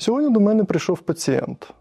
Сьогодні до мене прийшов пацієнт.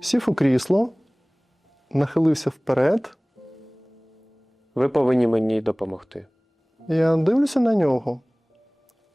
Сів у крісло, нахилився вперед. Ви повинні мені допомогти. Я дивлюся на нього.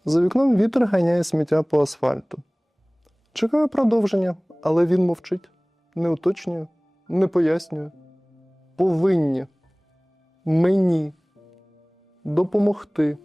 За вікном вітер ганяє сміття по асфальту. Чекаю продовження, але він мовчить, не уточнює, не пояснює. Повинні мені допомогти.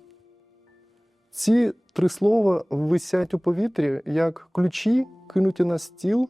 Ці три слова висять у повітрі, як ключі, кинуті на стіл,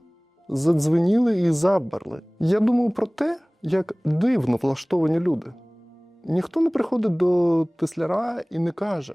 задзвеніли і забарли. Я думаю про те, як дивно влаштовані люди. Ніхто не приходить до тесляра і не каже: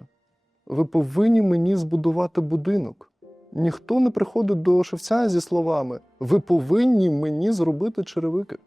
ви повинні мені збудувати будинок. Ніхто не приходить до шевця зі словами Ви повинні мені зробити черевики.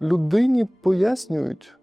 Людині пояснюють: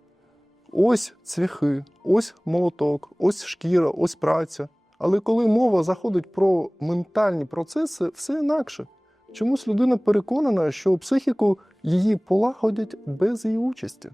ось цвяхи, ось молоток, ось шкіра, ось праця. Але коли мова заходить про ментальні процеси, все інакше. Чомусь людина переконана, що психіку її полагодять без її участі.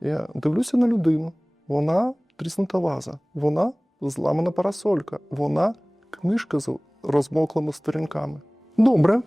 Я дивлюся на людину. Вона тріснута ваза, вона зламана парасолька, вона книжка з розмоклими сторінками. Добре.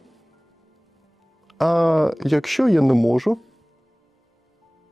А якщо я не можу,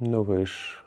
Ну ви ж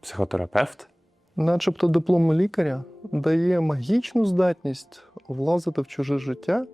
психотерапевт. начебто диплом лікаря дає магічну здатність влазити в чуже життя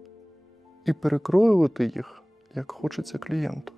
і перекроювати їх, як хочеться клієнту.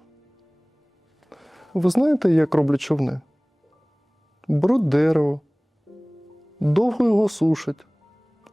Ви знаєте, як роблять човни? Беруть дерево, довго його сушать,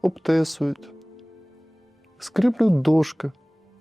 обтесують, скріплюють дошки,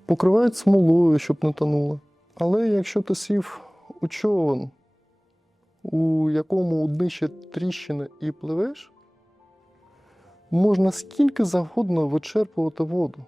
покривають смолою, щоб не тонуло. Але якщо ти сів у човен, у якому у дні тріщини і пливеш, можна скільки завгодно вичерпувати воду.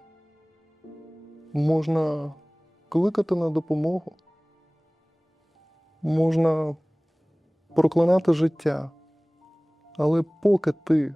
Можна кликати на допомогу, можна проклинати життя. Але поки ти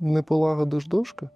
не полагодиш дошки,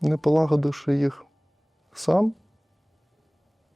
не полагодиш їх сам,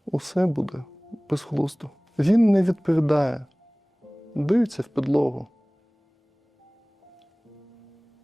усе буде безглуздо. Він не відповідає, дивиться в підлогу.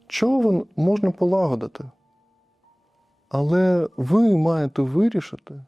Човен можна полагодити, але ви маєте вирішити,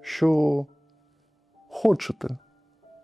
що хочете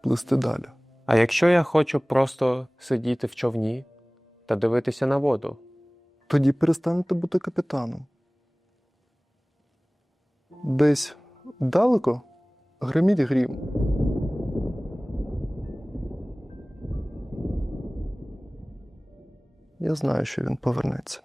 плисти далі. А якщо я хочу просто сидіти в човні та дивитися на воду, Тоді перестанете бути капітаном. Десь далеко гриміть грім. Я знаю, що він повернеться.